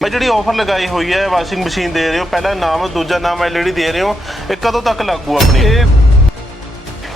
ਮੈਂ ਜਿਹੜੀ ਆਫਰ ਲਗਾਈ ਹੋਈ ਹੈ ਵਾਸ਼ਿੰਗ ਮਸ਼ੀਨ ਦੇ ਰਹੇ ਹੋ ਪਹਿਲਾ ਨਾਮ ਦੂਜਾ ਨਾਮ ਐਲਈਡੀ ਦੇ ਰਹੇ ਹੋ ਇਹ ਕਦੋਂ ਤੱਕ ਲਾਗੂ ਆਪਣੀ? ਇਹ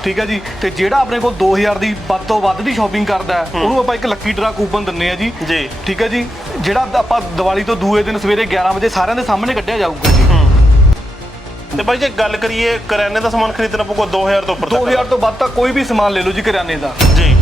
ਠੀਕ ਹੈ ਜੀ ਤੇ ਜਿਹੜਾ ਆਪਣੇ ਕੋਲ 2000 ਦੀ ਵੱਧ ਤੋਂ ਵੱਧ ਦੀ ਸ਼ਾਪਿੰਗ ਕਰਦਾ ਹੈ ਉਹਨੂੰ ਆਪਾਂ ਇੱਕ ਲੱਕੀ ਡਰਾ ਕੂਪਨ ਦਿੰਨੇ ਆ ਜੀ। ਜੀ। ਠੀਕ ਹੈ ਜੀ ਜਿਹੜਾ ਆਪਾਂ ਦੀਵਾਲੀ ਤੋਂ ਦੂਏ ਦਿਨ ਸਵੇਰੇ 11 ਵਜੇ ਸਾਰਿਆਂ ਦੇ ਸਾਹਮਣੇ ਕੱਢਿਆ ਜਾਊਗਾ ਜੀ। ਤੇ ਬਾਈ ਜੇ ਗੱਲ ਕਰੀਏ ਕਰਿਆਨੇ ਦਾ ਸਮਾਨ ਖਰੀਦਣਾ ਪਊਗਾ 2000 ਤੋਂ ਉੱਪਰ ਤੱਕ। 2000 ਤੋਂ ਵੱਧ ਤਾਂ ਕੋਈ ਵੀ ਸਮਾਨ ਲੈ ਲਓ ਜੀ ਕਰਿਆਨੇ ਦਾ। ਜੀ।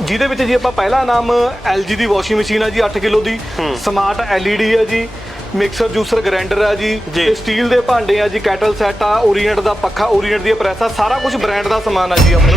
ਜਿਹਦੇ ਵਿੱਚ ਜੀ ਆਪਾਂ ਪਹਿਲਾ ਨਾਮ LG ਦੀ ਵਾਸ਼ਿੰਗ ਮਸ਼ੀਨ ਹੈ ਜੀ 8 ਕਿਲੋ ਦੀ। ਸਮਾਰਟ LED ਹੈ ਜੀ ਮਿਕਸਰ ਜੂਸਰ ਗ੍ਰਾਈਂਡਰ ਜੀ। ਜੀ। ਤੇ ਸਟੀਲ ਦੇ ਭਾਂਡੇ ਆ ਜੀ ਕੈਟਲ ਸੈਟ ਆ ਓਰੀਐਂਟ ਦਾ ਪੱਖਾ ਓਰੀਐਂਟ ਦੀ ਪ੍ਰੈਸ ਆ ਸਾਰਾ ਕੁਝ ਬ੍ਰਾਂਡ ਦਾ ਸਮਾਨ ਆ ਜੀ ਆਪਣੇ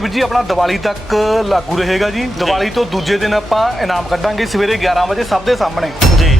ਵੀਰ ਜੀ ਆਪਣਾ ਦੀਵਾਲੀ ਤੱਕ ਲਾਗੂ ਰਹੇਗਾ ਜੀ। ਦੀਵਾਲੀ ਤੋਂ ਦੂਜੇ ਦਿਨ ਆਪਾਂ ਇਨਾਮ ਕੱਢਾਂਗੇ ਸਵੇਰੇ 11 ਵਜੇ ਸਭ ਦੇ ਸਾਹਮਣੇ। ਜੀ।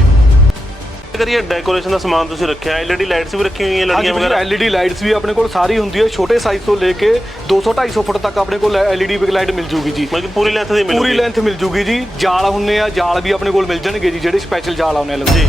ਗੱਲ ਕਰੀਏ ਡੈਕੋਰੇਸ਼ਨ ਦਾ ਸਮਾਨ ਤੁਸੀਂ ਰੱਖਿਆ ਐਲਈਡੀ ਲਾਈਟਸ ਵੀ ਰੱਖੀ ਹੋਈਆਂ ਲੜੀਆਂ ਵਗੈਰਾ? LED ਲਾਈਟਸ ਵੀ ਆਪਣੇ ਕੋਲ ਸਾਰੀ ਹੁੰਦੀ ਹੈ ਛੋਟੇ ਸਾਈਜ਼ ਤੋਂ ਲੈ ਕੇ 200 250 ਫੁੱਟ ਤੱਕ ਆਪਣੇ ਕੋਲ LED ਲਾਈਟ ਮਿਲ ਜੂਗੀ ਜੀ। ਮਤਲਬ ਪੂਰੀ ਲੈਂਥ ਦੀ ਮਿਲੂਗੀ? ਪੂਰੀ ਲੈਂਥ ਮਿਲ ਜੂਗੀ ਜੀ। ਜਾਲ ਹੁੰਨੇ ਆ ਜਾਲ ਵੀ ਆਪਣੇ ਕੋਲ ਮਿਲ ਜਾਣਗੇ ਜੀ ਜਿਹੜੇ ਸਪੈਸ਼ਲ ਜਾਲ ਆਉਣੇ ਲਗਾ ਜੀ।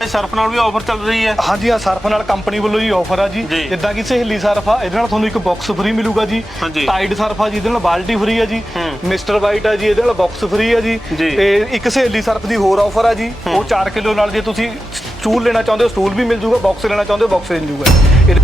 ਇਹ ਸਰਫ ਨਾਲ ਵੀ ਆਫਰ ਚੱਲ ਰਹੀ ਹੈ ਹਾਂਜੀ ਆ ਸਰਫ ਨਾਲ ਕੰਪਨੀ ਵੱਲੋਂ ਜੀ ਆਫਰ ਆ ਜੀ ਜੀ। ਜਿੱਦਾਂ ਕਿ ਸਹੇਲੀ ਸਰਫ ਆ ਇਹਦੇ ਨਾਲ ਤੁਹਾਨੂੰ ਇੱਕ ਬਾਕਸ ਫ੍ਰੀ ਮਿਲੂਗਾ ਜੀ ਹਾਂਜੀ। ਟਾਈਡ ਸਰਫ ਆ ਜੀ ਇਹਦੇ ਨਾਲ ਬਾਲਟੀ ਫ੍ਰੀ ਆ ਜੀ। ਮਿਸਟਰ ਵਾਈਟ ਆ ਜੀ ਇਹਦੇ ਨਾਲ ਬਾਕਸ ਫ੍ਰੀ ਆ ਜੀ ਜੀ। ਤੇ ਇੱਕ ਸਹੇਲੀ ਸਰਫ ਦੀ ਹੋਰ ਆਫਰ ਆ ਜੀ ਉਹ 4 ਕਿਲੋ ਨਾਲ ਜੇ ਤੁਸੀਂ ਸਟੂਲ ਲੈਣਾ ਚਾਹੁੰਦੇ ਹੋ ਸਟੂਲ ਵੀ ਮਿਲ ਜੂਗਾ ਬਾਕਸ ਲੈਣਾ ਚਾਹੁੰਦੇ ਹੋ ਬਾਕਸ ਮਿਲ ਜੂਗਾ ਇਹ-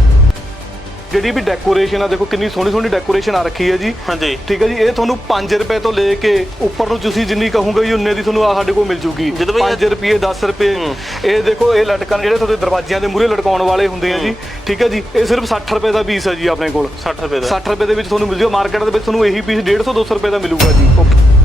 ਜਿਹੜੀ ਵੀ ਡੈਕੋਰੇਸ਼ਨ ਆ ਦੇਖੋ ਕਿੰਨੀ ਸੋਹਣੀ ਸੋਹਣੀ ਡੈਕੋਰੇਸ਼ਨ ਆ ਰੱਖੀ ਹੈ ਜੀ। ਹਾਂਜੀ। ਠੀਕ ਹੈ ਜੀ ਇਹ ਤੁਹਾਨੂੰ 5 ਰੁਪਏ ਤੋਂ ਲੈ ਕੇ ਉੱਪਰ ਨੂੰ ਤੁਸੀਂ ਜਿੰਨੀ ਕਹੋਗੇ ਜੀ ਉਨੇ ਦੀ ਤੁਹਾਨੂੰ ਆ ਸਾਡੇ ਕੋਲ ਮਿਲ ਜੂਗੀ। ਜਦੋਂ ਵੀ ਇਹ- 5 ਰੁਪਏ 10 ਰੁਪਏ। ਇਹ ਦੇਖੋ ਇਹ ਲਟਕਣ ਜਿਹੜੇ ਤੁਹਾਡੇ ਦਰਵਾਜ਼ਿਆਂ ਦੇ ਮੂਹਰੇ ਲਟਕਾਉਣ ਵਾਲੇ ਹੁੰਦੇ ਆ ਜੀ। ਠੀਕ ਹੈ ਜੀ ਇਹ ਸਿਰਫ 60 ਰੁਪਏ ਦਾ ਪੀਸ ਹੈ ਜੀ ਆਪਣੇ ਕੋਲ। 60 ਰੁਪਏ ਦਾ। 60 ਰੁਪਏ ਦੇ ਵਿੱਚ ਤੁਹਾਨੂੰ ਮਿਲ ਜੂਗਾ। ਮਾਰਕੀਟ ਦੇ ਵਿੱਚ ਤੁਹਾਨੂੰ ਇਹੀ ਪੀਸ 150 200 ਰੁਪਏ ਦਾ ਮਿਲੂਗਾ ਜੀ।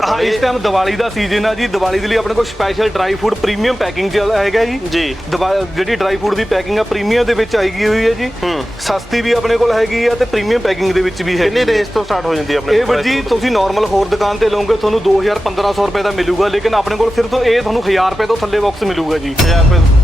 ਹਾਂ ਇਸ ਟਾਈਮ ਦੀਵਾਲੀ ਦਾ ਸੀਜ਼ਨ ਆ ਜੀ। ਦੀਵਾਲੀ ਦੇ ਲਈ ਆਪਣੇ ਕੋਲ special dry food premium packing ਚ ਹੈਗਾ ਜੀ। ਜੀ। ਜਿਹੜੀ ਡਰਾਈ ਫੂਡ ਦੀ ਪੈਕਿੰਗ ਆ ਪ੍ਰੀਮੀਅਮ ਦੇ ਵਿੱਚ ਆਈਗੀ ਹੋਈ ਹੈ ਜੀ। ਹੂੰ। ਸਸਤੀ ਵੀ ਆਪਣੇ ਕੋਲ ਹੈਗੀ ਆ ਤੇ ਪ੍ਰੀਮੀਅਮ ਪੈਕਿੰਗ ਦੇ ਵਿੱਚ ਵੀ ਹੈਗੀ ਕਿੰਨੀ ਹੈ। ਰੇਂਜ ਤੋਂ ਸਟਾਰਟ ਹੋ ਜਾਂਦੀ ਹੈ ਆਪਣੇ ਇਹ ਵੀਰ ਜੀ ਤੁਸੀਂ ਨਾਰਮਲ ਹੋਰ ਦੁਕਾਨ ਤੇ ਲਓਗੇ ਤੁਹਾਨੂੰ 2000 1500 ਰੁਪਏ ਦਾ ਮਿਲੂਗਾ ਲੇਕਿਨ ਆਪਣੇ ਕੋਲ ਸਿਰਫ ਇਹ ਤੁਹਾਨੂੰ 1000 ਰੁਪਏ ਤੋਂ ਥੱਲੇ ਬਾਕਸ ਮਿਲੂਗਾ ਜੀ। 1000 ਰੁਪਏ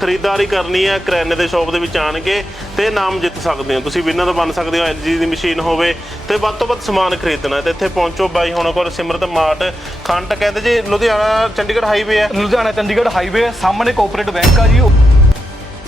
ਖਰੀਦਦਾਰੀ ਕਰਨੀ ਹੈ ਕਰਿਆਨੇ ਦੇ ਸ਼ਾਪ ਦੇ ਵਿੱਚ ਆਣ ਕੇ ਤੇ ਨਾਮ ਜਿੱਤ ਸਕਦੇ ਹੋ। ਤੁਸੀਂ ਵਿਨਰ ਬਣ ਸਕਦੇ ਹੋ ਐਲਜੀ ਦੀ ਮਸ਼ੀਨ ਹੋਵੇ ਤੇ ਵੱਧ ਤੋਂ ਵੱਧ ਸਮਾਨ ਖਰੀਦਣਾ ਤੇ ਇੱਥੇ ਪਹੁੰਚੋ ਬਾਈ ਹੁਣ ਕੋਲ ਸਿਮਰਤ ਮਾਰਟ ਖੰਡ ਕਹਿੰਦੇ ਜੀ ਲੁਧਿਆਣਾ ਚੰਡੀਗੜ੍ਹ ਹਾਈਵੇ ਹੈ। ਲੁਧਿਆਣਾ ਚੰਡੀਗੜ੍ਹ ਹਾਈਵੇ ਸਾਹਮਣੇ ਕੋਆਪਰੇਟ ਬੈਂਕ ਆ ਜੀ।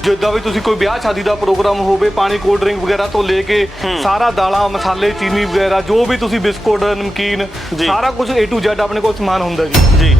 ਜਿੱਦਾਂ ਵੀ ਤੁਸੀਂ ਕੋਈ ਵਿਆਹ ਸ਼ਾਦੀ ਦਾ ਪ੍ਰੋਗਰਾਮ ਹੋਵੇ ਪਾਣੀ ਕੋਲਡ ਡਰਿੰਕ ਵਗੈਰਾ ਤੋਂ ਲੈ ਕੇ ਸਾਰਾ ਦਾਲਾਂ ਮਸਾਲੇ ਚੀਨੀ ਵਗੈਰਾ ਜੋ ਵੀ ਤੁਸੀਂ ਬਿਸਕੁਟ ਨਮਕੀਨ। ਸਾਰਾ ਕੁਝ A to Z ਆਪਣੇ ਕੋਲ ਸਮਾਨ ਹੁੰਦਾ ਜੀ। ਜੀ।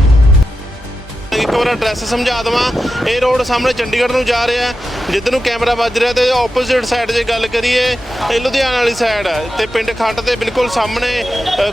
ਇੱਕ ਵਾਰ ਐਡਰੈਸ ਸਮਝਾ ਦਵਾਂ। ਇਹ ਰੋਡ ਸਾਹਮਣੇ ਚੰਡੀਗੜ੍ਹ ਨੂੰ ਜਾ ਰਿਹਾ ਜਿੱਧਰ ਨੂੰ ਕੈਮਰਾ ਵੱਜ ਰਿਹਾ ਤੇ ਆਪੋਜ਼ਿਟ ਸਾਈਡ ਜੇ ਗੱਲ ਕਰੀਏ, ਇਹ ਲੁਧਿਆਣਾ ਵਾਲੀ ਸਾਈਡ ਹੈ। ਤੇ ਪਿੰਡ ਖੰਡ ਦੇ ਬਿਲਕੁਲ ਸਾਹਮਣੇ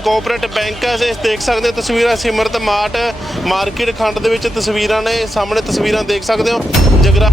ਕੋਆਪਰੇਟ ਬੈਂਕ ਹੈ। ਇਸ ਦੇਖ ਸਕਦੇ ਹੋ ਤਸਵੀਰਾਂ ਸਿਮਰਤ ਮਾਰਟ, ਮਾਰਕੀਟ ਖੰਡ ਦੇ ਵਿੱਚ ਤਸਵੀਰਾਂ ਨੇ। ਸਾਹਮਣੇ ਤਸਵੀਰਾਂ ਦੇਖ ਸਕਦੇ ਹੋ। ਜਗਰਾ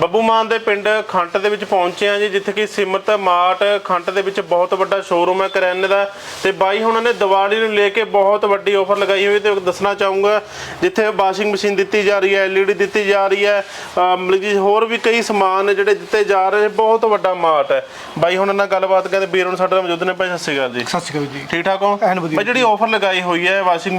ਬੱਬੂ ਮਾਨ ਦੇ ਪਿੰਡ ਖੰਟ ਦੇ ਵਿੱਚ ਪਹੁੰਚੇ ਆ ਜੀ ਜਿੱਥੇ ਕਿ ਸਿਮਰਤ ਮਾਰਟ ਖੰਟ ਦੇ ਵਿੱਚ ਬਹੁਤ ਵੱਡਾ ਸ਼ੋਰੂਮ ਹੈ ਕਰਿਆਨੇ ਦਾ। ਤੇ ਬਾਈ ਹੁਣਾਂ ਨੇ ਦੀਵਾਲੀ ਨੂੰ ਲੈ ਕੇ ਬਹੁਤ ਵੱਡੀ ਆਫਰ ਲਗਾਈ ਹੋਈ ਤੇ ਦੱਸਣਾ ਚਾਹੂੰਗਾ ਜਿੱਥੇ ਵਾਸ਼ਿੰਗ ਮਸ਼ੀਨ ਦਿੱਤੀ ਜਾ ਰਹੀ ਹੈ ਐਲਈਡੀ ਦਿੱਤੀ ਜਾ ਰਹੀ ਹੈ ਮਤਲਬ ਕਿ ਹੋਰ ਵੀ ਕਈ ਸਮਾਨ ਨੇ ਜਿਹੜੇ ਦਿੱਤੇ ਜਾ ਰਹੇ ਬਹੁਤ ਵੱਡਾ ਮਾਰਟ ਹੈ। ਬਾਈ ਹੁਣਾਂ ਨਾਲ ਗੱਲਬਾਤ ਕਰਦੇ ਵੀਰ ਹੁਣ ਸਾਡੇ ਨਾਲ ਮੌਜੂਦ ਨੇ। ਭਾਈ ਸਤਿ ਸ਼੍ਰੀ ਅਕਾਲ ਜੀ। ਸਤਿ ਸ਼੍ਰੀ ਅਕਾਲ ਜੀ। ਠੀਕ ਠਾਕ ਹੋ। ਬਾਈ ਜਿਹੜੀ ਆਫਰ ਲਗਾਈ ਹੋਈ ਹੈ ਵਾਸ਼ਿੰਗ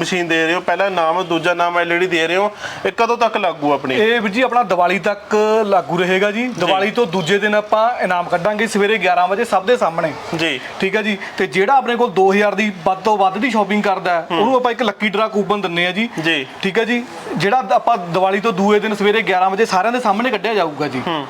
ਮਸ਼ੀਨ ਦੇ ਰਹੇ ਹੋ ਪਹਿਲਾ ਨਾਮ ਦੂਜਾ ਨਾਮ ਐਲਈਡੀ ਦੇ ਰਹੇ ਹੋ ਇਹ ਕਦੋਂ ਤੱਕ ਲਾਗੂ ਆਪਣੀ? ਇਹ ਵੀਰ ਜੀ ਆਪਣਾ ਦੀਵਾਲੀ ਤੱਕ ਲਾਗੂ ਰਹੇਗਾ ਜੀ। ਦੀਵਾਲੀ ਤੋਂ ਦੂਜੇ ਦਿਨ ਆਪਾਂ ਇਨਾਮ ਕੱਢਾਂਗੇ ਸਵੇਰੇ 11 ਵਜੇ ਸਭ ਦੇ ਸਾਹਮਣੇ। ਜੀ। ਠੀਕ ਹੈ ਜੀ? ਤੇ ਜਿਹੜਾ ਆਪਣੇ ਕੋਲ 2000 ਦੀ ਵੱਧ ਤੋਂ ਵੱਧ ਦੀ ਸ਼ਾਪਿੰਗ ਕਰਦਾ ਹੈ ਉਹਨੂੰ ਆਪਾਂ ਇੱਕ ਲੱਕੀ ਡਰਾ ਕੂਪਨ ਦਿੰਨੇ ਆ ਜੀ। ਜੀ। ਠੀਕ ਹੈ ਜੀ? ਜਿਹੜਾ ਆਪਾਂ ਦੀਵਾਲੀ ਤੋਂ ਦੂਏ ਦਿਨ ਸਵੇਰੇ 11 ਵਜੇ ਸਾਰਿਆਂ ਦੇ ਸਾਹਮਣੇ ਕੱਢਿਆ ਜਾਊਗਾ ਜੀ। ਹੂੰ।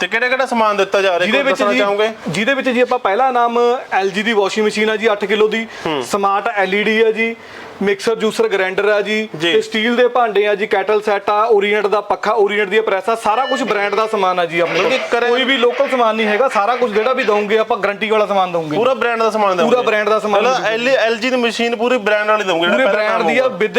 ਤੇ ਕਿਹੜਾ ਕਿਹੜਾ ਸਮਾਨ ਦਿੱਤਾ ਜਾ ਰਿਹਾ? ਜਿਹਦੇ ਕੋਈ ਵਿੱਚ ਦੱਸਣਾ ਜੀ ਚਾਹੋਗੇ? ਜਿਹਦੇ ਵਿੱਚ ਜੀ ਆਪਾਂ ਪਹਿਲਾ ਨਾਮ LG ਦੀ ਵਾਸ਼ਿੰਗ ਮਸ਼ੀਨ ਆ ਜੀ 8 ਕਿਲੋ ਦੀ। ਸਮਾਰਟ LED ਹੈ ਜੀ। ਮਿਕਸਰ ਜੂਸਰ ਗ੍ਰਾਈਂਡਰ ਆ ਜੀ। ਤੇ ਸਟੀਲ ਦੇ ਭਾਂਡੇ ਆ ਜੀ ਕੈਟਲ ਸੈਟ ਆ ਓਰੀਐਂਟ ਦਾ ਪੱਖਾ ਓਰੀਐਂਟ ਦੀ ਪ੍ਰੈਸ ਆ ਸਾਰਾ ਕੁਝ ਬ੍ਰਾਂਡ ਦਾ ਸਮਾਨ ਆ ਜੀ ਆਪਣੇ ਮਤਲਬ ਕੋਲ। ਕੋਈ ਵੀ ਲੋਕਲ ਸਮਾਨ ਨਹੀਂ ਹੈਗਾ ਸਾਰਾ ਕੁਝ ਜਿਹੜਾ ਵੀ ਦਵਾਂਗੇ ਆਪਾਂ ਗਾਰੰਟੀ ਵਾਲਾ ਸਮਾਨ ਦਵਾਂਗੇ ਪੂਰਾ ਬ੍ਰਾਂਡ ਦਾ ਸਮਾਨ ਦਊਂਗੇ। ਪੂਰਾ brand ਦਾ ਸਮਾਨ ਐਲ ਐਲਜੀ ਦੀ ਮਸ਼ੀਨ ਪੂਰੀ ਬ੍ਰਾਂਡ ਵਾਲੀ ਦਊਂਗੇ ਪੂਰੇ ਬ੍ਰਾਂਡ ਦੀ ਆ ਵਿਦ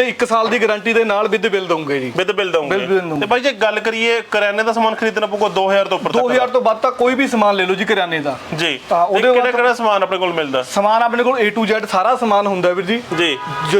1 ਸਾਲ ਦੀ ਗਾਰੰਟੀ ਦੇ ਨਾਲ ਵਿਦ ਬਿੱਲ ਦਵਾਂਗੇ ਜੀ। ਵਿਦ ਬਿੱਲ ਦਊਂਗੇ। ਤੇ ਭਾਈ ਜੇ ਗੱਲ ਕਰੀਏ ਕਰਿਆਨੇ ਦਾ ਸਮਾਨ ਖਰੀਦਣਾ ਪਊਗਾ 2000 ਤੋਂ ਉੱਪਰ ਤੱਕ 2000 ਤੋਂ ਵੱਧ ਤਾਂ ਕੋਈ ਵੀ ਸਮਾਨ ਲੈ ਲਓ ਜੀ ਕਰਿਆਨੇ ਦਾ। ਜੀ। ਹਾਂ, ਉਹਦੇ ਕਿਹੜਾ ਕਿਹੜਾ ਸਮਾਨ ਆਪਣੇ ਕੋਲ ਮਿਲਦਾ? ਸਮਾਨ ਆਪਣੇ ਕੋਲ A to Z ਸਾਰਾ ਸਮਾਨ ਹੁੰਦਾ ਵੀਰ ਜੀ। ਜੀ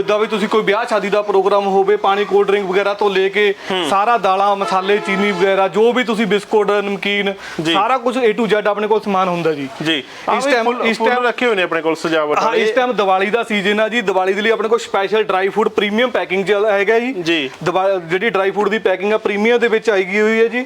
ਜਿੱਦਾਂ ਵੀ ਤੁਸੀਂ ਕੋਈ ਵਿਆਹ ਸ਼ਾਦੀ ਦਾ ਪ੍ਰੋਗਰਾਮ ਹੋਵੇ ਪਾਣੀ ਕੋਲਡ ਡਰਿੰਕ ਵਗੈਰਾ ਤੋਂ ਲੈ ਕੇ ਸਾਰਾ ਦਾਲਾਂ ਮਸਾਲੇ ਚੀਨੀ ਵਗੈਰਾ ਜੋ ਵੀ ਤੁਸੀਂ ਬਿਸਕੁਟ ਨਮਕੀਨ। ਸਾਰਾ ਕੁਝ A to Z ਆਪਣੇ ਕੋਲ ਸਮਾਨ ਹੁੰਦਾ ਜੀ। ਜੀ। ਇਸ time- ਇਸ time- ਰੱਖੇ ਹੋਏ ਨੇ ਆਪਣੇ ਕੋਲ ਸਜਾਵਟ ਹਾਂ ਇਸ ਟਾਈਮ ਦੀਵਾਲੀ ਦਾ ਸੀਜ਼ਨ ਆ ਜੀ। ਦੀਵਾਲੀ ਦੇ ਲਈ ਆਪਣੇ ਕੋਲ special dry food premium packing ਚ ਹੈਗਾ ਜੀ। ਜੀ। ਜਿਹੜੀ ਡਰਾਈ ਫੂਡ ਦੀ ਪੈਕਿੰਗ ਆ ਪ੍ਰੀਮੀਅਮ ਦੇ ਵਿੱਚ ਆਈਗੀ ਹੋਈ ਹੈ ਜੀ।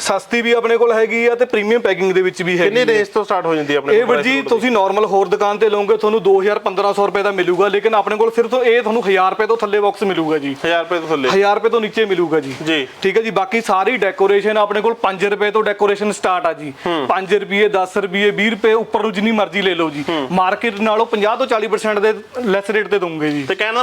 ਸਸਤੀ ਵੀ ਆਪਣੇ ਕੋਲ ਹੈਗੀ ਆ ਤੇ ਪ੍ਰੀਮੀਅਮ ਪੈਕਿੰਗ ਦੇ ਵਿੱਚ ਵੀ ਹੈਗੀ ਕਿੰਨੀ। ਰੇਂਜ ਤੋਂ ਸਟਾਰਟ ਹੋ ਜਾਂਦੀ ਆਪਣੇ ਇਹ ਕੋਲ ਵੀਰ ਜੀ ਤੁਸੀਂ ਨਾਰਮਲ ਹੋਰ ਦੁਕਾਨ ਤੇ ਲਓਗੇ ਤੁਹਾਨੂੰ 2000 1500 ਰੁਪਏ ਦਾ ਮਿਲੂਗਾ ਲੇਕਿਨ ਆਪਣੇ ਕੋਲ ਸਿਰਫ ਇਹ ਇਹ ਤੁਹਾਨੂੰ 1000 ਰੁਪਏ ਤੋਂ ਥੱਲੇ ਬਾਕਸ ਮਿਲੂਗਾ ਜੀ। 1000 ਰੁਪਏ ਤੋਂ ਥੱਲੇ। 1000 ਰੁਪਏ ਤੋਂ ਨੀਚੇ ਮਿਲੂਗਾ ਜੀ। ਜੀ। ਠੀਕ ਹੈ ਜੀ ਬਾਕੀ ਸਾਰੀ ਡੈਕੋਰੇਸ਼ਨ ਆਪਣੇ ਕੋਲ 5 ਰੁਪਏ ਤੋਂ ਡੈਕੋਰੇਸ਼ਨ ਸਟਾਰਟ ਆ ਜੀ। 5 ਰੁਪਏ 10 ਰੁਪਏ 20 ਰੁਪਏ ਉੱਪਰ ਨੂੰ ਜਿੰਨੀ ਮਰਜ਼ੀ ਲੈ ਲਓ ਜੀ। ਮਾਰਕੀਟ ਨਾਲੋਂ 50 ਤੋਂ 40% ਦੇ ਲੈਸ ਰੇਟ ਤੇ ਦਊਂਗੇ ਜੀ। ਤੇ ਕਹਿਣ ਦਾ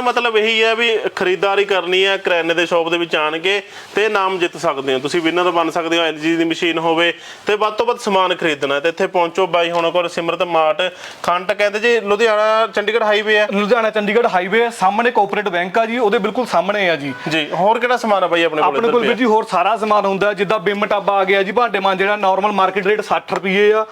ਮਤਲਬ ਇਹੀ ਹੈ ਵੀ ਖਰੀਦਦਾਰੀ ਕਰਨੀ ਹੈ ਕਰਿਆਨੇ ਦੇ ਸ਼ਾਪ ਦੇ ਵਿੱਚ ਆਣ ਕੇ ਤੇ ਨਾਮ ਜਿੱਤ ਸਕਦੇ ਹੋ। ਤੁਸੀਂ ਵਿਨਰ ਬਣ ਸਕਦੇ ਹੋ LG ਦੀ ਮਸ਼ੀਨ ਹੋਵੇ ਤੇ ਵੱਧ ਤੋਂ ਵੱਧ ਸਮਾਨ ਖਰੀਦਣਾ ਹੈ। ਤੇ ਇੱਥੇ ਪਹੁੰਚੋ ਬਾਈ ਹੁਣ ਕੋਲ ਸਿਮਰਤ ਮਾਰਟ। ਖੰਡ ਕਹਿੰਦੇ ਜੀ ਲੁਧਿਆਣਾ ਚੰਡੀਗੜ੍ਹ ਹਾਈਵੇ ਹੈ। ਲੁਧਿਆਣਾ ਚੰਡੀਗੜ੍ਹ ਹਾਈਵੇ ਸਾਹਮਣੇ ਕੋਆਪਰੇਟ ਬੈਂਕ ਆ ਜੀ ਉਹਦੇ ਬਿਲਕੁਲ ਸਾਹਮਣੇ ਆ ਜੀ। ਜੀ ਹੋਰ ਕਿਹੜਾ ਸਮਾਨ ਹੈ ਬਾਈ ਆਪਣੇ ਕੋਲ ਆਪਣੇ ਕੋਲ? ਵੀਰ ਜੀ ਹੋਰ ਸਾਰਾ ਸਮਾਨ ਹੁੰਦਾ ਜਿੱਦਾਂ ਬਿਮ ਟੱਬ ਆ ਗਿਆ ਜੀ ਭਾਂਡੇ ਮਾਂ ਜਿਹੜਾ ਨਾਰਮਲ ਮਾਰਕੀਟ ਰੇਟ 60 ਰੁਪਏ ਆ।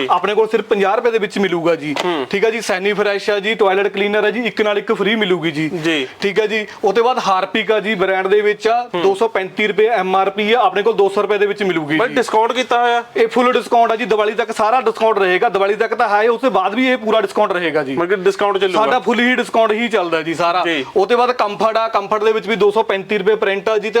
ਆਪਣੇ ਕੋਲ ਸਿਰਫ 50 ਰੁਪਏ ਦੇ ਵਿੱਚ ਮਿਲੂਗਾ ਜੀ। ਠੀਕ ਹੈ ਜੀ ਸੈਨੀ ਫਰੈਸ਼ ਆ ਜੀ ਟਾਇਲਟ ਕਲੀਨਰ ਹੈ ਜੀ ਇੱਕ ਨਾਲ ਇੱਕ ਫ੍ਰੀ ਮਿਲੂਗੀ ਜੀ। ਜੀ। ਠੀਕ ਹੈ ਜੀ ਉਹ ਤੋਂ ਬਾਅਦ ਹਾਰਪਿਕ ਆ ਜੀ ਬ੍ਰਾਂਡ ਦੇ ਵਿੱਚ ਆ 235 ਰੁਪਏ ਐਮਆਰਪੀ ਆ ਆਪਣੇ ਕੋਲ 200 ਰੁਪਏ ਦੇ ਵਿੱਚ ਮਿਲੂਗੀ ਜੀ। ਡਿਸਕਾਊਂਟ ਕੀਤਾ ਹੋਇਆ? ਇਹ ਫੁੱਲ ਡਿਸਕਾਊਂਟ ਆ ਜੀ ਦੀਵਾਲੀ ਤੱਕ ਸਾਰਾ ਡਿਸਕਾਊਂਟ ਰਹੇਗਾ ਦੀਵਾਲੀ ਤੱਕ ਤਾਂ ਹੈ ਉਸ ਤੋਂ ਬਾਅਦ ਵੀ ਇਹ ਪੂਰਾ ਡਿਸਕਾਊਂਟ ਰਹੇਗਾ ਜੀ। ਮਤਲਬ ਡਿਸਕਾਊਂਟ ਚੱਲੂਗਾ। ਸਾਡਾ ਫੁੱਲ ਹੀ ਡਿਸਕਾਊਂਟ ਹੀ ਚੱਲਦਾ ਜੀ ਸਾਰਾ। ਜੀ। ਉਹ ਤੋਂ ਬਾਅਦ ਕੰਫਰਟ ਆ ਕੰਫਰਟ ਦੇ ਵਿੱਚ ਵੀ 235 ਰੁਪਏ ਪ੍ਰਿੰਟ ਆ ਜੀ ਤੇ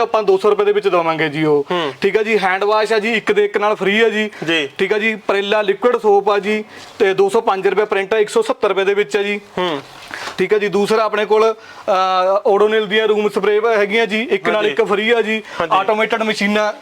ਆਪਾਂ 200 ਰੁਪਏ ਦੇ ਵਿੱਚ ਦਵਾਵਾਂਗੇ ਜੀ ਉਹ। ਠੀਕ ਆ ਜੀ ਹੈਂਡ ਵਾਸ਼ ਆ ਜੀ ਇੱਕ ਦੇ ਇੱਕ ਨਾਲ ਫ੍ਰੀ ਆ ਜੀ। ਠੀਕ ਆ ਜੀ ਪਰੇਲਾ ਲਿਕੁਇਡ ਸੋਪ ਆ ਜੀ ਤੇ 205 ਰੁਪਏ ਪ੍ਰਿੰਟ ਆ 170 ਰੁਪਏ ਦੇ ਵਿੱਚ ਆ ਜੀ। ਹੂੰ। ਠੀਕ ਹੈ ਜੀ ਦੂਸਰਾ ਆਪਣੇ ਕੋਲ ਓਡੋਨਿਲ ਦੀਆਂ ਰੂਮ ਸਪਰੇਅ ਹੈਗੀਆਂ ਜੀ ਇੱਕ ਨਾਲ। ਇੱਕ ਫ੍ਰੀ ਆ ਜੀ। ਆਟੋਮੇਟਡ ਮਸ਼ੀਨਾਂ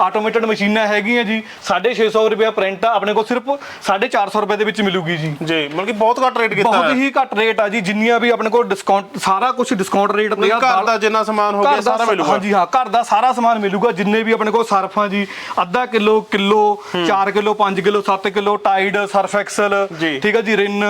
ਆਟੋਮੇਟਡ ਮਸ਼ੀਨਾਂ ਹੈਗੀਆਂ ਜੀ 650 ਰੁਪਏ ਪ੍ਰਿੰਟ ਆ ਆਪਣੇ ਕੋਲ ਸਿਰਫ 450 ਰੁਪਏ ਦੇ ਵਿੱਚ ਮਿਲੂਗੀ ਜੀ ਜੀ ਮਤਲਬ ਕਿ ਬਹੁਤ ਘੱਟ ਰੇਟ ਕੀਤਾ ਬਹੁਤ ਹੈ ਘੱਟ ਰੇਟ ਆ ਜੀ ਜਿੰਨੀਆਂ ਵੀ ਆਪਣੇ ਕੋਲ ਡਿਸਕਾਊਂਟ ਸਾਰਾ ਕੁਝ ਡਿਸਕਾਊਂਟ ਰੇਟ ਤੇ ਆ ਘਰ ਦਾ ਜਿੰਨਾ ਸਮਾਨ ਹੋ ਗਿਆ ਸਾਰਾ ਮਿਲੂਗਾ ਹਾਂਜੀ ਹਾਂ ਘਰ ਦਾ ਸਾਰਾ ਸਮਾਨ ਮਿਲੂਗਾ ਜਿੰਨੇ ਵੀ ਆਪਣੇ ਕੋਲ ਸਰਫ ਜੀ ਅੱਧਾ kilo kilo 4 kilo 5 kilo 7 kilo Tide Surf Excel. ਠੀਕ ਹੈ ਜੀ ਰਿਨ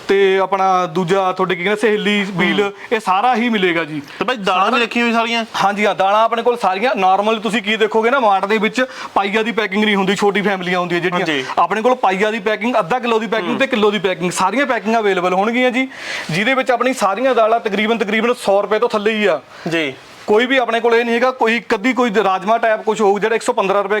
ਤੇ ਆਪਣਾ ਦੂਜਾ ਤੁਹਾਡੇ ਕੀ ਕਹਿੰਦੇ ਸਹੇਲੀ ਬੀਲ ਇਹ ਸਾਰਾ ਹੀ ਮਿਲੇਗਾ ਜੀ। ਤੇ ਬਾਈ ਦਾਲਾਂ ਵੀ ਰੱਖੀ ਹੋਈ ਸਾਰੀਆਂ? ਹਾਂਜੀ ਹਾਂ ਦਾਲਾਂ ਆਪਣੇ ਕੋਲ ਸਾਰੀਆਂ। ਨਾਰਮਲ ਤੁਸੀਂ ਕੀ ਦੇਖੋਗੇ ਨਾ ਮਾਰਟ ਦੇ ਵਿੱਚ ਪਾਈਆ ਦੀ ਪੈਕਿੰਗ ਨਹੀਂ ਹੁੰਦੀ ਛੋਟੀ ਫੈਮਲੀਆਂ ਹੁੰਦੀਆਂ ਹਾਂਜੀ। ਜਿਹੜੀਆਂ ਆਪਣੇ ਕੋਲ ਪਾਈਆ ਦੀ ਪੈਕਿੰਗ ਅੱਧਾ ਕਿਲੋ ਦੀ ਪੈਕਿੰਗ ਤੇ ਕਿਲੋ ਦੀ ਪੈਕਿੰਗ ਸਾਰੀਆਂ ਪੈਕਿੰਗਾਂ ਅਵੇਲੇਬਲ ਹੋਣਗੀਆਂ ਜੀ ਜਿਹਦੇ ਵਿੱਚ ਆਪਣੀ ਸਾਰੀਆਂ ਦਾਲਾਂ ਤਕਰੀਬਨ ਤਕਰੀਬਨ 100 ਰੁਪਏ ਤੋਂ ਥੱਲੇ ਹੀ ਆ। ਜੀ। ਕੋਈ ਵੀ ਆਪਣੇ ਕੋਲ ਇਹ ਨਹੀਂ ਹੈਗਾ ਕੋਈ ਕਦੀ ਕੋਈ ਰਾਜਮਾ ਟਾਈਪ ਕੁਝ ਹੋਊ ਜਿਹੜਾ 115 ਰੁਪਏ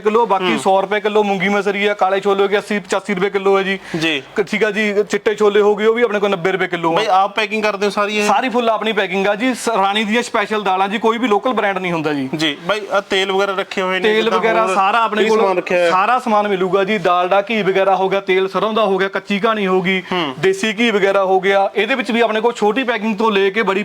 ਕਿਲੋ ਬਾਕੀ 100 ਰੁਪਏ ਕਿਲੋ ਮੂੰਗੀ ਮਸਰੀ ਹੈ ਕਾਲੇ ਛੋਲੇ ਹੋ ਗਏ 80 85 ਰੁਪਏ ਕਿਲੋ ਹੈ ਜੀ। ਜੀ। ਠੀਕ ਆ ਜੀ ਚਿੱਟੇ ਛੋਲੇ ਹੋ ਗਏ ਉਹ ਵੀ ਆਪਣੇ ਕੋਲ 90 ਰੁਪਏ ਕਿਲੋ ਬਾਈ ਆ ਆਪ ਪੈਕਿੰਗ ਕਰਦੇ ਹੋ ਸਾਰੀ ਇਹ? ਸਾਰੀ ਫੁੱਲ ਆਪਣੀ ਪੈਕਿੰਗ ਆ ਜੀ ਰਾਣੀ ਦੀਆਂ ਸਪੈਸ਼ਲ ਦਾਲਾਂ ਜੀ ਕੋਈ ਵੀ ਲੋਕਲ ਬ੍ਰਾਂਡ ਨਹੀਂ ਹੁੰਦਾ ਜੀ। ਜੀ ਬਾਈ ਆ ਤੇਲ ਵਗੈਰਾ ਰੱਖੇ ਹੋਏ ਨੇ ਤੇਲ ਵਗੈਰਾ ਸਾਰਾ ਆਪਣੇ ਕੋਲ ਸਮਾਨ ਰੱਖਿਆ ਹੋਇਆ? ਸਾਰਾ ਸਮਾਨ ਮਿਲੂਗਾ ਜੀ ਦਾਲਡਾ ਘੀ ਵਗੈਰਾ ਹੋ ਗਿਆ ਤੇਲ ਸਰੋਂ ਦਾ ਹੋ ਗਿਆ ਕੱਚੀ ਘਾਣੀ ਹੋ ਗਈ ਦੇਸੀ ਘੀ ਵਗੈਰਾ ਹੋ ਗਿਆ ਇਹਦੇ ਵਿੱਚ ਵੀ ਆਪਣੇ ਕੋਲ ਛੋਟੀ ਪੈਕਿੰਗ ਤੋਂ ਲੈ ਕੇ ਬੜੀ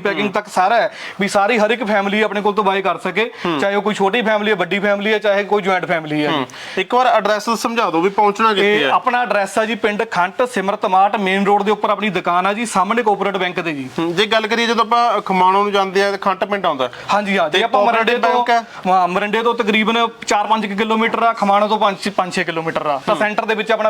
ਪੈਕਿੰਗ ਤੱਕ ਸਾਰਾ ਹੈ ਵੀ ਸਾਰੀ ਹਰ ਇੱਕ ਫੈਮਿਲੀ ਆਪਣੇ ਕੋਲ ਤੋਂ ਬਾਏ ਕਰ ਸਕੇ ਚਾਹੇ ਉਹ ਕੋਈ ਛੋਟੀ ਫੈਮਿਲੀ ਹੈ ਵੱਡੀ ਫੈਮਿਲੀ ਹੈ ਚਾਹੇ ਕੋਈ ਜੁਆਇੰਟ ਫੈਮਿਲੀ ਹੈ। ਇੱਕ ਵਾਰ ਐਡਰੈਸ ਸਮਝਾ ਦਿਓ ਵੀ ਪਹੁੰਚਣਾ ਕਿੱਥੇ ਹੈ। ਆਪਣਾ ਐਡਰੈਸ ਆ ਜੀ ਪਿੰਡ Khant Simrat Mart main road ਦੇ ਉੱਪਰ ਆਪਣੀ ਦੁਕਾਨ ਆ ਜੀ ਸਾਹਮਣੇ ਕੋਆਪਰੇਟ ਬੈਂਕ ਦੇ ਜੀ। ਜੇ ਗੱਲ ਕਰੀਏ ਜਦੋਂ ਆਪਾਂ ਖਮਾਣੋਂ ਨੂੰ ਜਾਂਦੇ ਆ ਖੰਟ ਪਿੰਡ ਆਉਂਦਾ। ਹਾਂਜੀ ਹਾਂ ਜੇ ਆਪਾਂ ਮਰੰਡੇ ਤੋਂ ਮਰੰਡੇ ਤੋਂ ਤਕਰੀਬਨ 4-5 ਕਿਲੋਮੀਟਰ ਆ ਖਮਾਣੋ ਤੋਂ 5-6 ਕਿਲੋਮੀਟਰ ਆ। ਤਾਂ ਸੈਂਟਰ ਦੇ ਵਿੱਚ ਆਪਣਾ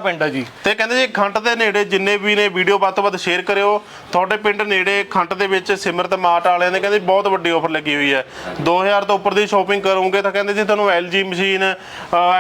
ਪਿੰਡ ਆ ਜੀ। ਤੇ ਕਹਿੰਦੇ ਜੀ ਖੰਟ ਦੇ ਨੇੜੇ ਜਿੰਨੇ ਵੀ ਨੇ ਵੀਡੀਓ ਵੱਧ ਤੋਂ ਵੱਧ ਸ਼ੇਅਰ ਕਰਿਓ। ਤੁਹਾਡੇ ਪਿੰਡ ਨੇੜੇ ਖੰਟ ਦੇ ਵਿੱਚ ਸਿਮਰਤ ਮਾਰਟ ਵਾਲਿਆਂ ਨੇ ਕਹਿੰਦੇ ਬਹੁਤ ਵੱਡੀ ਆਫਰ ਲੱਗੀ ਹੋਈ ਹੈ। 2000 ਤੋਂ ਉੱਪਰ ਦੀ ਸ਼ਾਪਿੰਗ ਕਰੋਗੇ ਤਾਂ ਕਹਿੰਦੇ ਜੀ ਤੁਹਾਨੂੰ LG ਮਸ਼ੀਨ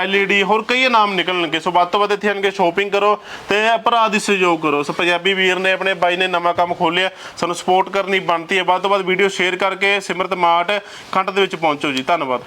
LED ਹੋਰ ਕਈ ਨਾਮ ਨਿਕਲਣਗੇ। ਸੋ ਵੱਧ ਤੋਂ ਵੱਧ ਇੱਥੇ ਆਣ ਕੇ ਸ਼ਾਪਿੰਗ ਕਰੋ ਤੇ ਭਰਾ ਦੀ ਸਹਿਯੋਗ ਕਰੋ। ਸੋ ਪੰਜਾਬੀ ਵੀਰ ਨੇ ਆਪਣੇ ਬਾਈ ਨੇ ਨਵਾਂ ਕੰਮ ਖੋਲਿਆ ਸਾਨੂੰ ਸਪੋਰਟ ਕਰਨੀ ਬਣਦੀ ਹੈ। ਵੱਧ ਤੋਂ ਵੱਧ ਵੀਡੀਓ ਸ਼ੇਅਰ ਕਰਕੇ ਸਿਮਰਤ ਮਾਰਟ ਖੰਟ ਦੇ ਵਿੱਚ ਪਹੁੰਚੋ ਜੀ। ਧੰਨਵਾਦ।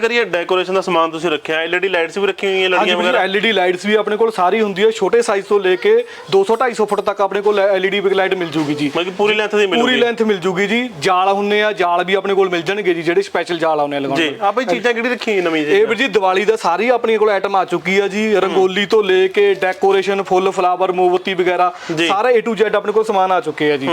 ਕਰੀਏ? ਡੈਕੋਰੇਸ਼ਨ ਦਾ ਸਮਾਨ ਤੁਸੀਂ ਰੱਖਿਆ। LED ਲਾਈਟਸ ਵੀ ਰੱਖੀ ਹੋਈਆਂ ਲੜੀਆਂ ਹਾਂਜੀ ਵਗੈਰਾ? LED ਲਾਈਟਸ ਵੀ ਆਪਣੇ ਕੋਲ ਸਾਰੀ ਹੁੰਦੀ ਹੈ। ਛੋਟੇ ਸਾਈਜ਼ ਤੋਂ ਲੈ ਕੇ 200-250 ਫੁੱਟ ਤੱਕ ਆਪਣੇ ਕੋਲ LED ਲਾਈਟ ਮਿਲ ਜੂਗੀ ਜੀ। ਮਤਲਬ ਪੂਰੀ ਲੈਂਥ ਦੀ ਪੂਰੀ ਮਿਲੂਗੀ ਲੈਂਥ ਮਿਲ ਜੂਗੀ ਜੀ। ਜਾਲ ਹੁੰਨੇ ਆ ਜਾਲ ਵੀ ਆਪਣੇ ਕੋਲ ਮਿਲ ਜਾਣਗੇ। ਜੀ ਜਿਹੜੇ ਸਪੈਸ਼ਲ ਜਾਲ ਆਉਨੇ ਜੀ ਲਗਾਉਣੇ। ਆ ਬਈ ਚੀਜ਼ਾਂ ਕਿਹੜੀ ਰੱਖੀ ਹੋਈ ਨਵੀਂ ਜੀ? ਇਹ ਵੀਰ ਜੀ ਦੀਵਾਲੀ ਦਾ ਸਾਰੀ ਆਪਣੀ ਕੋਲ ਆਈਟਮ ਆ ਚੁੱਕੀ ਆ ਜੀ ਰੰਗੋਲੀ ਤੋਂ ਲੈ ਕੇ ਡੈਕੋਰੇਸ਼ਨ ਫੁੱਲ ਫਲਾਵਰ ਮੋਮਬੱਤੀ ਵਗੈਰਾ ਜੀ। ਸਾਰਾ A to Z ਆਪਣੇ ਕੋਲ ਸਮਾਨ ਆ ਚੁੱਕੇ ਆ ਜੀ।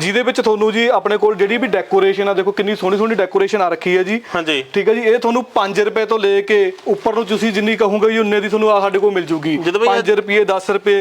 ਜਿਹਦੇ ਵਿੱਚ ਤੁਹਾਨੂੰ ਜੀ ਆਪਣੇ ਕੋਲ ਜਿਹੜੀ ਵੀ ਡੈਕੋਰੇਸ਼ਨ ਆ ਦੇਖੋ ਕਿੰਨੀ ਸੋਹਣੀ ਸੋਹਣੀ ਡੈਕੋਰੇਸ਼ਨ ਆ ਰੱਖੀ ਹੈ ਜੀ। ਹਾਂਜੀ। ਠੀਕ ਹੈ ਜੀ ਇਹ ਤੁਹਾਨੂੰ 5 ਰੁਪਏ ਤੋਂ ਲੈ ਕੇ ਉੱਪਰ ਨੂੰ ਤੁਸੀਂ ਜਿੰਨੀ ਕਹੋਗੇ ਜੀ ਉਨੇ ਦੀ ਤੁਹਾਨੂੰ ਆ ਸਾਡੇ ਕੋਲ ਮਿਲ ਜੂਗੀ। ਜਦੋਂ ਬਈ ਇਹ- 5 ਰੁਪਏ 10 ਰੁਪਏ।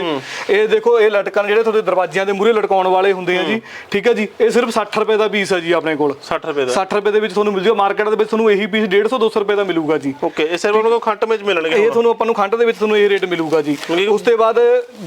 ਇਹ ਦੇਖੋ ਇਹ ਲਟਕਣ ਜਿਹੜੇ ਤੁਹਾਡੇ ਦਰਵਾਜ਼ਿਆਂ ਦੇ ਮੂਹਰੇ ਲਟਕਾਉਣ ਵਾਲੇ ਹੁੰਦੇ ਆ ਜੀ। ਠੀਕ ਹੈ ਜੀ ਇਹ ਸਿਰਫ 60 ਰੁਪਏ ਦਾ ਪੀਸ ਹੈ ਜੀ ਆਪਣੇ ਕੋਲ। 60 ਰੁਪਏ ਦਾ। 60 ਰੁਪਏ ਦੇ ਵਿੱਚ ਤੁਹਾਨੂੰ ਮਿਲ ਜੂਗਾ ਮਾਰਕੀਟ ਦੇ ਵਿੱਚ ਤੁਹਾਨੂੰ ਇਹੀ ਪੀਸ 150 200 ਰੁਪਏ ਦਾ ਮਿਲੂਗਾ ਜੀ। ਓਕੇ ਇਹ ਸਿਰਫ ਉਹਨਾਂ ਕੋਲ ਖੰਟ ਵਿੱਚ ਮਿਲਣਗੇ ਇਹ। ਤੁਹਾਨੂੰ ਆਪਾਂ ਨੂੰ ਖੰਡ ਦੇ ਵਿੱਚ ਤੁਹਾਨੂੰ ਇਹ ਰੇਟ ਮਿਲੂਗਾ ਜੀ। ਉਸ ਤੋਂ ਬਾਅਦ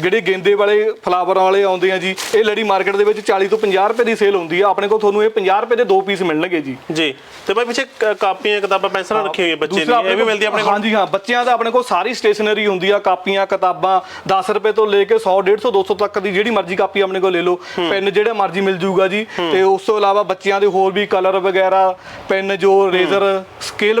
ਜਿਹੜੇ ਗੇਂਦੇ ਵਾਲੇ ਫਲਾਵਰਾਂ ਵਾਲੇ ਆਉਂਦੇ ਆ ਜੀ ਇਹ ਲੜੀ ਮਾਰਕੀਟ ਦੇ ਵਿੱਚ 40 ਤੋਂ 50 ਰੁਪਏ ਦੀ ਸੇਲ ਹੁੰਦੀ ਆ। ਆਪਣੇ ਕੋਲ ਤੁਹਾਨੂੰ ਇਹ 50 ਰੁਪਏ ਦੇ ਦੋ ਪੀਸ ਮਿਲਣਗੇ ਜੀ। ਜੀ। ਤੇ ਭਾਈ ਪਿੱਛੇ ਕਾਪੀਆਂ ਕਿਤਾਬਾਂ ਪੈਨਸਲਾਂ ਰੱਖੀਆਂ ਹੋਈਆਂ ਬੱਚੇ ਦੀ ਇਹ ਵੀ ਮਿਲਦੀ ਆਪਣੇ ਕੋਲ? ਹਾਂਜੀ ਹਾਂ ਬੱਚਿਆਂ ਦਾ ਆਪਣੇ ਕੋਲ ਸਾਰੀ ਸਟੇਸ਼ਨਰੀ ਹੁੰਦੀ ਆ ਕਾਪੀਆਂ ਕਿਤਾਬਾਂ 10 ਰੁਪਏ ਤੋਂ ਲੈ ਕੇ 100 150 200 ਤੱਕ ਦੀ ਜਿਹੜੀ ਮਰਜ਼ੀ ਕਾਪੀ ਆਪਣੇ ਕੋਲ ਲੈ ਲਓ। ਪੈਨ ਜਿਹੜਾ ਮਰਜ਼ੀ ਮਿਲ ਜੂਗਾ ਜੀ। ਤੇ ਉਸ ਤੋਂ ਇਲਾਵਾ ਬੱਚਿਆਂ ਦੇ ਹੋਰ ਵੀ ਕਲਰ ਵਗੈਰਾ ਪੈਨ ਜੋ ਰੇਜ਼ਰ ਸਕੇਲ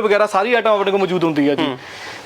ਵਗੈਰਾ ਸਾਰੀ ਆਈਟਮ ਆਪਣੇ ਕੋਲ ਮੌਜੂਦ ਹੁੰਦੀ ਆ ਜੀ।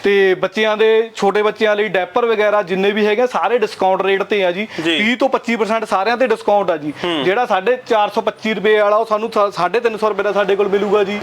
ਤੇ ਬੱਚਿਆਂ ਦੇ ਛੋਟੇ ਬੱਚਿਆਂ ਲਈ ਡੈਪਰ ਵਗੈਰਾ ਜਿੰਨੇ ਵੀ ਹੈਗੇ ਸਾਰੇ ਡਿਸਕਾਊਂਟ ਰੇਟ ਤੇ ਆ ਜੀ। ਜੀ। 30 ਤੋਂ 25% ਸਾਰਿਆਂ ਤੇ ਡਿਸਕਾਊਂਟ ਆ ਜੀ। ਜਿਹੜਾ ਸਾਡੇ 425 ਰੁਪਏ ਵਾਲਾ ਉਹ ਸਾਨੂੰ 350 ਰੁਪਏ ਦਾ ਸਾਡੇ ਕੋਲ ਮਿਲੂਗਾ ਜੀ।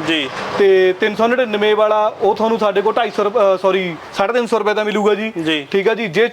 ਤੇ 399 ਵਾਲਾ ਉਹ ਤੁਹਾਨੂੰ ਸਾਡੇ ਕੋਲ 250 ਸੌਰੀ 350 ਰੁਪਏ ਦਾ ਮਿਲੂਗਾ ਜੀ। ਜੀ। ਠੀਕ ਆ ਜੀ। ਜੇ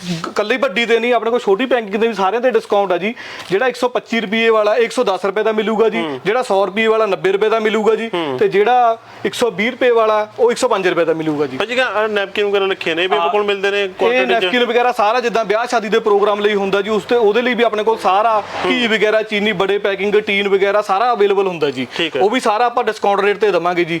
ਕੱਲੀ ਵੱਡੀ ਤੇ ਨਹੀਂ ਆਪਣੇ ਕੋਲ ਛੋਟੀ ਪੈਕਿੰਗ ਦੇ ਵੀ ਸਾਰਿਆਂ ਤੇ ਡਿਸਕਾਊਂਟ ਆ ਜੀ। ਜਿਹੜਾ 125 ਰੁਪਏ ਵਾਲਾ 110 ਰੁਪਏ ਦਾ ਮਿਲੂਗਾ ਜੀ। ਜਿਹੜਾ 100 ਰੁਪਏ ਵਾਲਾ 90 ਰੁਪਏ ਦਾ ਮਿਲੂਗਾ ਜੀ। ਤੇ ਜਿਹੜਾ 120 ਰੁਪਏ ਵਾਲਾ ਉਹ 105 ਰੁਪਏ ਦਾ ਮਿਲੂਗਾ ਜੀ। ਭਾਜੀ ਕਾ ਨੈਪਕਿਨ ਵਗੈਰਾ ਰੱਖੇ ਨੇ ਵੀ ਆਪਣੇ ਕੋਲ ਮਿਲਦੇ ਨੇ ਇਹ ਕੁਆਂਟੀਟੀ ਚ ਨੈਪਕਿਨ ਵਗੈਰਾ ਸਾਰਾ ਜਿੱਦਾਂ ਵਿਆਹ ਸ਼ਾਦੀ ਦੇ ਪ੍ਰੋਗਰਾਮ ਲਈ ਹੁੰਦਾ ਜੀ ਉਸ ਤੇ ਉਹਦੇ ਲਈ ਵੀ ਆਪਣੇ ਕੋਲ ਸਾਰਾ ਘੀ ਵਗੈਰਾ ਚੀਨੀ ਬੜੇ ਪੈਕਿੰਗ ਟੀਨ ਵਗੈਰਾ ਸਾਰਾ ਅਵੇਲੇਬਲ ਹੁੰਦਾ ਜੀ। ਠੀਕ ਹੈ। ਉਹ ਵੀ ਸਾਰਾ ਆਪਾਂ ਡਿਸਕਾਊਂਟ ਰੇਟ ਤੇ ਦਵਾਂਗੇ ਜੀ।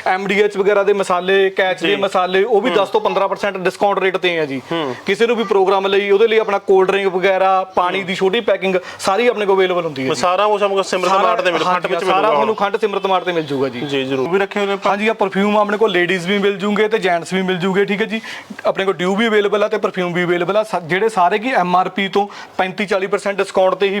ਐਮਡੀਐਚ ਵਗੈਰਾ ਦੇ ਮਸਾਲੇ ਕੈਚ ਦੇ ਮਸਾਲੇ ਉਹ ਵੀ 10 ਤੋਂ 15% ਡਿਸਕਾਊਂਟ ਰੇਟ ਤੇ ਆ ਜੀ। ਕਿਸੇ ਨੂੰ ਵੀ ਪ੍ਰੋਗਰਾਮ ਲਈ ਉਹਦੇ ਲਈ ਆਪਣਾ ਕੋਲਡ ਡਰਿੰਕ ਵਗੈਰਾ ਪਾਣੀ ਦੀ ਛੋਟੀ ਪੈਕਿੰਗ ਸਾਰੀ ਆਪਣੇ ਕੋਲ ਅਵੇਲੇਬਲ ਹੁੰਦੀ ਹੈ ਜੀ। ਸਾਰਾ ਕੁਝ ਆਪਾਂ ਸਿਮਰਤ ਮਾਰਟ ਦੇ ਮਿਲ ਖੱਟ ਹਾਂਜੀ, ਵਿੱਚ ਸਾਰਾ ਮਿਲੂਗਾ। ਤੁਹਾਨੂੰ ਖੰਡ ਸਿਮਰਤ ਮਾਰਟ ਤੇ ਮਿਲ ਜੂਗਾ ਜੀ। ਜੀ ਜ਼ਰੂਰ। ਵੀ ਰੱਖੇ ਹੋਏ ਨੇ ਆਪਾਂ। ਹਾਂਜੀ ਆ ਪਰਫਿਊਮ ਆਪਣੇ ਕੋਲ ਲੇਡੀਜ਼ ਵੀ ਮਿਲ ਜੂਗੇ ਤੇ ਜੈਂਟਸ ਵੀ ਮਿਲ ਜੂਗੇ ਠੀਕ ਹੈ ਜੀ। ਆਪਣੇ ਕੋਲ ਡਿਊ ਵੀ ਅਵੇਲੇਬਲ ਆ ਤੇ ਪਰਫਿਊਮ ਵੀ ਅਵੇਲੇਬਲ ਆ। ਸਾ- ਜਿਹੜੇ ਸਾਰੇ ਕੀ ਐਮਆਰਪੀ ਤੋਂ 35 40% ਡਿਸਕਾਊਂਟ ਤੇ ਹੀ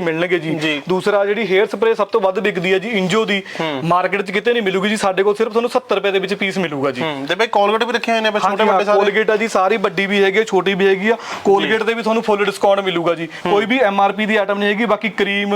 ਮਿਲਣਗੇ ਜੀ। ਜੀ। ਦੂਸਰਾ ਜਿਹੜੀ ਹੇਅਰ ਸਪਰੇ ਸਭ ਤੋਂ ਵੱਧ ਵਿਕਦੀ ਹੈ ਜੀ ਇੰਜੋ ਦੀ। ਮਾਰਕੀਟ 'ਚ ਕਿਤੇ ਨਹੀਂ ਮਿਲੂਗੀ ਜੀ ਸਾਡੇ ਕੋਲ ਸਿਰਫ ਤੁਹਾਨੂੰ 70 ਰੁਪਏ ਦੇ ਵਿੱਚ ਪੀਸ ਮਿਲੂਗਾ ਜੀ। ਹੂੰ, ਤੇ ਬਈ ਕੋਲਗੇਟ ਵੀ ਰੱਖੇ ਹੋਏ ਨੇ ਆਪਾਂ ਛੋਟੇ ਵੱਡੇ ਸਾਰੇ। ਕੋਲਗੇਟ ਆ ਜੀ ਸਾਰੀ ਵੱਡੀ ਵੀ ਹੈਗੀ ਆ ਛੋਟੀ ਵੀ ਹੈਗੀ ਆ। ਕੋਲਗੇਟ ਤੇ ਵੀ ਤੁਹਾਨੂੰ ਫੁੱਲ ਡਿਸਕਾਊਂਟ ਮਿਲੂਗਾ ਜੀ। ਕੋਈ ਵੀ ਐਮਆਰਪੀ ਦੀ ਆਈਟਮ ਨਹੀਂ ਹੈਗੀ ਬਾਕੀ ਕਰੀਮ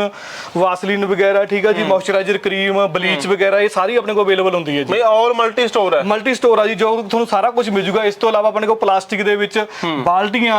ਵਾਸਲੀਨ ਵਗੈਰਾ ਠੀਕ ਆ ਜੀ ਮੋਇਸਚਰਾਈਜ਼ਰ ਕਰੀਮ ਬਲੀਚ ਵਗੈਰਾ ਇਹ ਸਾਰੀ ਆਪਣੇ ਕੋਲ ਅਵੇਲੇਬਲ ਹੁੰਦੀ ਹੈ ਜੀ। ਬਈ ਆਲ ਮਲਟੀ ਸਟੋਰ ਹੈ। ਮਲਟੀ ਸਟੋਰ ਆ ਜੀ ਜੋ ਤੁਹਾਨੂੰ ਸਾਰਾ ਕੁਝ ਮਿਲ ਜੂਗਾ ਇਸ ਤੋਂ ਇਲਾਵਾ ਆਪਣੇ ਕੋਲ ਪਲਾਸਟਿਕ ਦੇ ਵਿੱਚ ਬਾਲਟੀਆਂ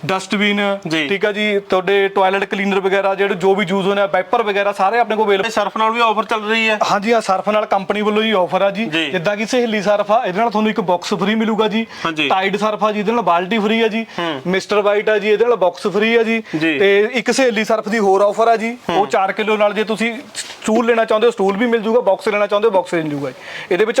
ਡਸਟਬਿਨ ਜੀ। ਠੀਕ ਆ ਜੀ ਤੁਹਾਡੇ ਟਾਇਲਟ ਕਲੀਨਰ ਵਗੈਰਾ ਜਿਹੜੇ ਜੋ ਵੀ ਯੂਜ਼ ਹੋਣੇ ਆ ਵਾਈਪਰ ਵਗੈਰਾ ਸਾਰੇ ਆਪਣੇ ਕੋਲ ਅਵੇਲੇਬਲ ਸਰਫ ਨਾਲ ਵੀ ਆਫਰ ਚੱਲ ਰਹੀ ਹੈ। ਹਾਂਜੀ ਆ ਸਰਫ ਨਾਲ ਕੰਪਨੀ ਵੱਲੋਂ ਹੀ ਆਫਰ ਆ ਜੀ। ਜਿੱਦਾਂ ਕਿ ਸਹੇਲੀ ਸਰਫ ਆ ਇਹਦੇ ਨਾਲ ਤੁਹਾਨੂੰ ਇੱਕ ਬਾਕਸ ਫ੍ਰੀ ਮਿਲੂਗਾ ਜੀ। ਟਾਈਡ ਸਰਫ ਆ ਜੀ ਇਹਦੇ ਨਾਲ ਬਾਲਟੀ ਫ੍ਰੀ ਆ ਜੀ। ਮਿਸਟਰ ਵਾਈਟ ਆ ਜੀ ਇਹਦੇ ਨਾਲ ਬਾਕਸ ਫ੍ਰੀ ਆ ਜੀ। ਜੀ। ਤੇ ਇੱਕ ਸਹੇਲੀ ਸਰਫ ਦੀ ਹੋਰ ਆਫਰ ਆ ਜੀ। ਉਹ 4 ਕਿਲੋ ਨਾਲ ਜੇ ਤੁਸੀਂ ਸਟੂਲ ਲੈਣਾ ਚਾਹੁੰਦੇ ਹੋ ਸਟੂਲ ਵੀ ਮਿਲ ਜੂਗਾ ਬਾਕਸ ਲੈਣਾ ਚਾਹੁੰਦੇ ਹੋ ਬਾਕਸ ਮਿਲ ਜੂਗਾ ਜੀ। ਇਹਦੇ ਵਿੱਚ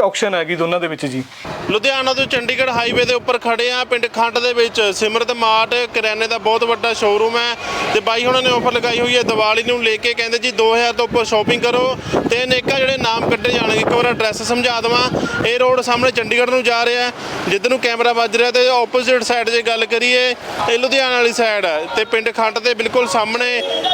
ਆਪਸ਼ਨ ਹੈਗੀ ਦੋਨਾਂ ਦੇ ਵਿੱਚ ਜੀ। ਲੁਧਿਆਣਾ ਤੋਂ ਚੰਡੀਗੜ੍ਹ ਹਾਈਵੇ ਦੇ ਉੱਪਰ ਖੜੇ ਆ ਪਿੰਡ ਖੰਡ ਦੇ ਵਿੱਚ। ਸਿਮਰਤ ਮਾਰਟ ਕਰਿਆਨੇ ਦਾ ਬਹੁਤ ਵੱਡਾ ਸ਼ੋਰੂਮ ਹੈ ਤੇ ਬਾਈ ਹੁਣਾਂ ਨੇ ਆਫਰ ਲਗਾਈ ਹੋਈ ਹੈ ਦੀਵਾਲੀ ਨੂੰ ਲੈ ਕੇ। ਕਹਿੰਦੇ ਜੀ 2000 ਤੋਂ ਉੱਪਰ ਸ਼ਾਪਿੰਗ ਕਰੋ ਤੇ ਅਨੇਕਾਂ ਜਿਹੜੇ ਨਾਮ ਕੱਢੇ ਜਾਣਗੇ। ਇੱਕ ਵਾਰ ਐਡਰੈਸ ਸਮਝਾ ਦਵਾਂ। ਇਹ ਰੋਡ ਸਾਹਮਣੇ ਚੰਡੀਗੜ੍ਹ ਨੂੰ ਜਾ ਰਿਹਾ ਜਿੱਧਰ ਨੂੰ ਕੈਮਰਾ ਵੱਜ ਰਿਹਾ ਤੇ ਆਪੋਜ਼ਿਟ ਸਾਈਡ ਜੇ ਗੱਲ ਕਰੀਏ, ਇਹ ਲੁਧਿਆਣਾ ਵਾਲੀ ਸਾਈਡ ਹੈ। ਤੇ ਪਿੰਡ ਖੰਡ ਦੇ ਬਿਲਕੁਲ ਸਾਹਮਣੇ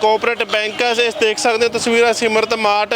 ਕੋਆਪਰੇਟ ਬੈਂਕ ਹੈ। ਇਸ ਦੇਖ ਸਕਦੇ ਹੋ ਤਸਵੀਰਾਂ ਸਿਮਰਤ ਮਾਰਟ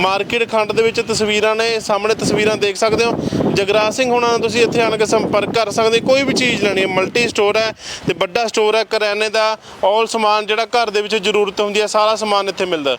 ਮਾਰਕੀਟ ਖੰਡ ਦੇ ਵਿੱਚ ਤਸਵੀਰਾਂ ਨੇ। ਸਾਹਮਣੇ ਤਸਵੀਰਾਂ ਦੇਖ ਸਕਦੇ ਹੋ। ਜਗਰਾਜ ਸਿੰਘ ਹੋਣਾ ਨਾਲ ਤੁਸੀਂ ਇੱਥੇ ਆਣ ਕੇ ਸੰਪਰਕ ਕਰ ਸਕਦੇ, ਕੋਈ ਵੀ ਚੀਜ਼ ਲੈਣੀ ਹੈ ਮਲਟੀ ਸਟੋਰ ਹੈ ਤੇ ਵੱਡਾ ਸਟੋਰ ਹੈ, ਕਰਿਆਨੇ ਦਾ ਆਲ ਸਮਾਨ ਜਿਹੜਾ ਘਰ ਦੇ ਵਿੱਚ ਜ਼ਰੂਰਤ ਹੁੰਦੀ ਹੈ, ਸਾਰਾ ਸਮਾਨ ਇੱਥੇ ਮਿਲਦਾ।